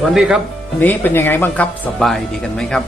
สวัสดีครับวันนี้เป็นยังไงบ้างครับสบายดีกันไหมครับ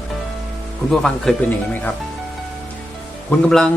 คุณผู้ฟังเคยเป็นอย่างนี้ไหมครับ คุณกำลัง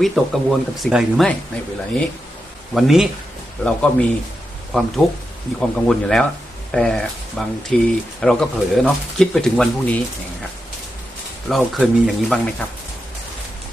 วิตกกังวลกับสิ่งใดหรือไม่ในเวลานี้ วันนี้เราก็มีความทุกข์มีความกังวลอยู่แล้ว แต่บางทีเราก็เผลอเนาะคิดไปถึงวันพรุ่งนี้นะครับ เราเคยมีอย่างนี้บ้างไหมครับ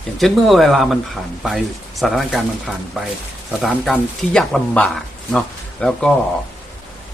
อย่างเช่นเมื่อเวลามันผ่านไปสถานการณ์มันผ่านไป สถานการณ์ที่ยากลำบากเนาะแล้วก็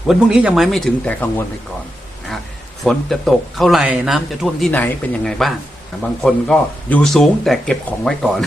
วันพรุ่งนี้ยังไม่ไม่ถึงแต่กังวลไปก่อนนะฮะฝนจะตกเท่าไหร่น้ำจะท่วมที่ไหนเป็นยังไงบ้างบางคนก็อยู่สูงแต่เก็บของไว้ก่อน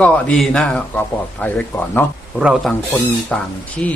ก็ดีนะก็ปลอดภัยไว้ก่อนเนาะเราต่างคนต่างที่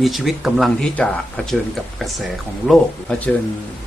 มีชีวิตกำลังที่จะเผชิญกับกระแสของโลกเผชิญ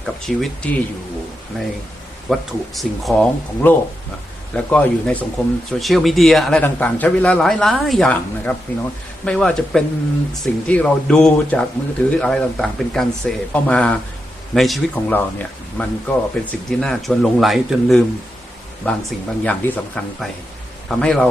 กับชีวิตที่อยู่ในวัตถุสิ่งของของโลกนะ แล้วก็อยู่ในสังคมโซเชียลมีเดียอะไรต่างๆ ใช้เวลาหลายหลายอย่างนะครับพี่น้องไม่ว่าจะเป็นสิ่งที่เราดูจากมือถืออะไรต่างๆ เป็นการเสพเข้ามาในชีวิตของเราเนี่ยมันก็เป็นสิ่งที่น่าชวนหลงไหลจนลืมบางสิ่งบางอย่างที่สำคัญไปทำให้เรา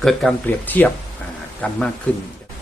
เกิดการเปรียบเทียบกันมากขึ้น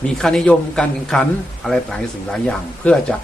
มีค่านิยมการแข่งขันอะไรหลายสิ่งหลายอย่าง เพื่อจะ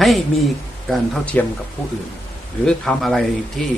ให้มีการเท่าเทียมกับผู้อื่น หรือทำอะไรที่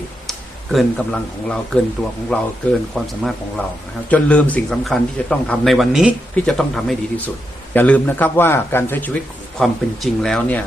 เกินกำลังของเราเกินตัวของเราเกินความสามารถของเรานะครับจนลืมสิ่งสำคัญที่จะต้องทำในวันนี้ที่จะต้องทำให้ดีที่สุด อย่าลืมนะครับว่าการใช้ชีวิตความเป็นจริงแล้วเนี่ย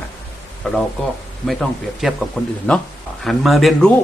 เราก็ไม่ต้องเปรียบเทียบกับคนอื่นเนาะหันมาเรียนรู้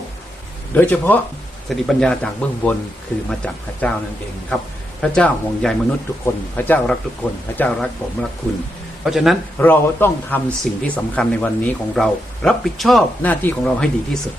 โดยเฉพาะสติปัญญาจากเบื้องบนคือมาจากพระเจ้านั่นเองครับ พระเจ้าห่วงใยมนุษย์ทุกคน พระเจ้ารักทุกคน พระเจ้ารักผมรักคุณ เพราะฉะนั้นเราต้องทำสิ่งที่สำคัญในวันนี้ของเรา รับผิดชอบหน้าที่ของเราให้ดีที่สุด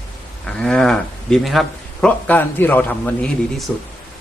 อ่าดีไหมครับ เพราะการที่เราทำวันนี้ให้ดีที่สุด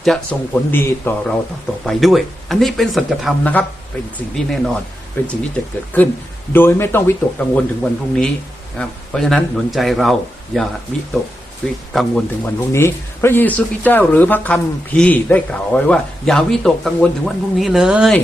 จะส่งผลดีต่อเราต่อตอไปด้วย อันนี้เป็นสัจธรรมนะครับ เป็นสิ่งที่แน่นอน เป็นสิ่งที่จะเกิดขึ้น โดยไม่ต้องวิตกกังวลถึงวันพรุ่งนี้นะครับเพราะฉะนั้นหนุนใจเราอย่าวิตกวิกังวลถึงวันพรุ่งนี้ พระเยซูคริสต์เจ้าหรือพระคัมภีร์ได้กล่าวไว้ว่า อย่าวิตกกังวลถึงวันพรุ่งนี้เลย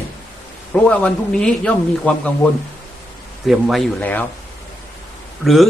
เพราะว่าวันพรุ่งนี้ย่อมมีความกังวลเตรียมไว้อยู่แล้ว หรือ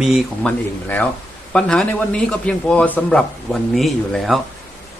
มีของมันเองอยู่แล้ว ปัญหาในวันนี้ก็เพียงพอสำหรับวันนี้อยู่แล้ว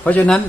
เพราะฉะนั้น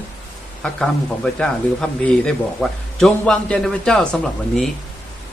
พระคำของพระเจ้าหรือพระคัมภีได้บอกว่า จงวางใจในพระเจ้าสำหรับวันนี้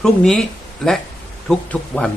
พรุ่งนี้และทุกๆวัน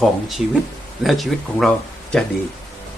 ของชีวิตและชีวิตของเราจะดี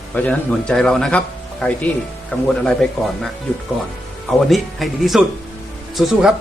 เพราะฉะนั้นหนุนใจเรานะครับ ใครที่กังวลอะไรไปก่อนนะหยุดก่อน เอาวันนี้ให้ดีที่สุดสู้ๆครับ